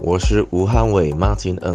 我是吴汉伟马金恩。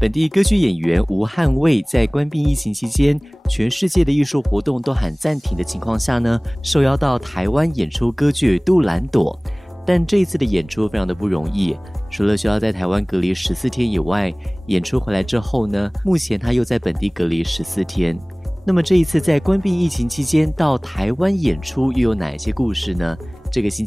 本地歌剧演员吴汉卫在关闭疫情期间，全世界的艺术活动都喊暂停的情况下呢，受邀到台湾演出歌剧《杜兰朵》。但这一次的演出非常的不容易，除了需要在台湾隔离十四天以外，演出回来之后呢，目前他又在本地隔离十四天。那么这一次在关闭疫情期间到台湾演出，又有哪一些故事呢？这个星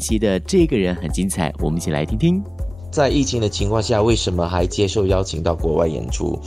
期的这个人很精彩，我们一起来听听。在疫情的情况下，为什么还接受邀请到国外演出？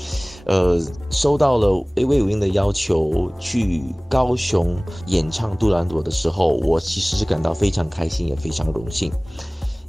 呃，收到了魏武英的要求去高雄演唱《杜兰朵》的时候，我其实是感到非常开心，也非常荣幸。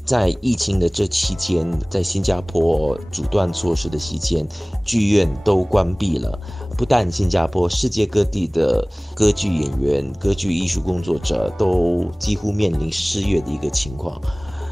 在疫情的这期间，在新加坡阻断措施的期间，剧院都关闭了。不但新加坡，世界各地的歌剧演员、歌剧艺术工作者都几乎面临失业的一个情况。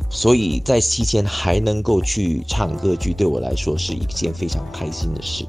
所以在期间还能够去唱歌剧，对我来说是一件非常开心的事。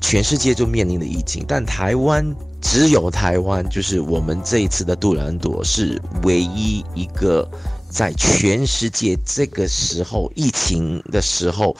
全世界就面临了疫情，但台湾只有台湾，就是我们这一次的杜兰朵是唯一一个在全世界这个时候疫情的时候，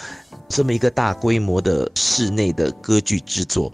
这么一个大规模的室内的歌剧制作。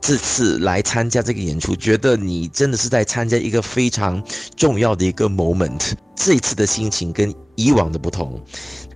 这次来参加这个演出，觉得你真的是在参加一个非常重要的一个 moment。这一次的心情跟以往的不同，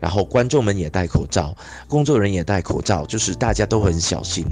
然后观众们也戴口罩，工作人员也戴口罩，就是大家都很小心。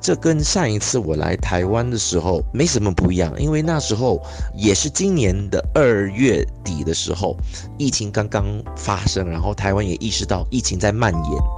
这跟上一次我来台湾的时候没什么不一样，因为那时候也是今年的二月底的时候，疫情刚刚发生，然后台湾也意识到疫情在蔓延。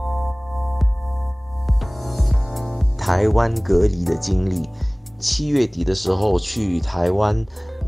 台湾隔离的经历，七月底的时候去台湾，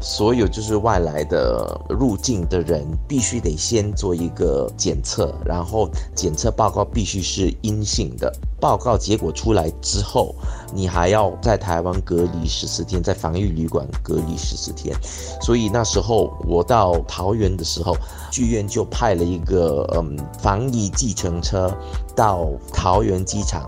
所有就是外来的入境的人，必须得先做一个检测，然后检测报告必须是阴性的。报告结果出来之后，你还要在台湾隔离十四天，在防疫旅馆隔离十四天。所以那时候我到桃园的时候，剧院就派了一个嗯防疫计程车到桃园机场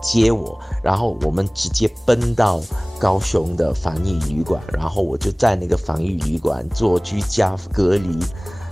接我，然后我们直接奔到高雄的防疫旅馆，然后我就在那个防疫旅馆做居家隔离。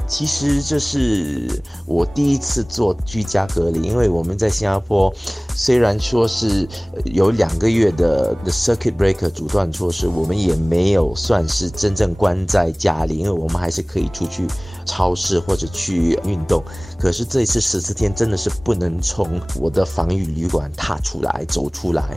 其实这是我第一次做居家隔离，因为我们在新加坡，虽然说是有两个月的的 circuit breaker 阻断措施，我们也没有算是真正关在家里，因为我们还是可以出去超市或者去运动。可是这一次十四天真的是不能从我的防御旅馆踏出来、走出来，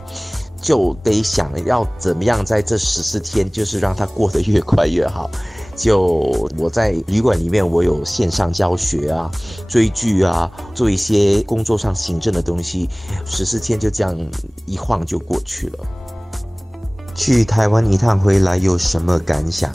就得想要怎么样在这十四天，就是让它过得越快越好。就我在旅馆里面，我有线上教学啊，追剧啊，做一些工作上行政的东西，十四天就这样一晃就过去了。去台湾一趟回来有什么感想？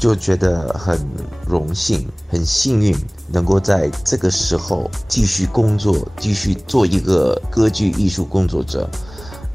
就觉得很荣幸、很幸运，能够在这个时候继续工作，继续做一个歌剧艺术工作者。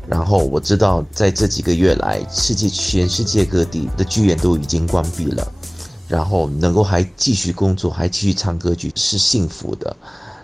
然后我知道，在这几个月来，世界全世界各地的剧院都已经关闭了。然后能够还继续工作，还继续唱歌剧是幸福的。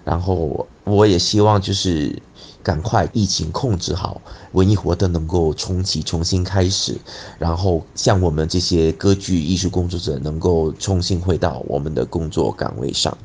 然后我也希望就是赶快疫情控制好，文艺活动能够重启、重新开始。然后像我们这些歌剧艺术工作者能够重新回到我们的工作岗位上。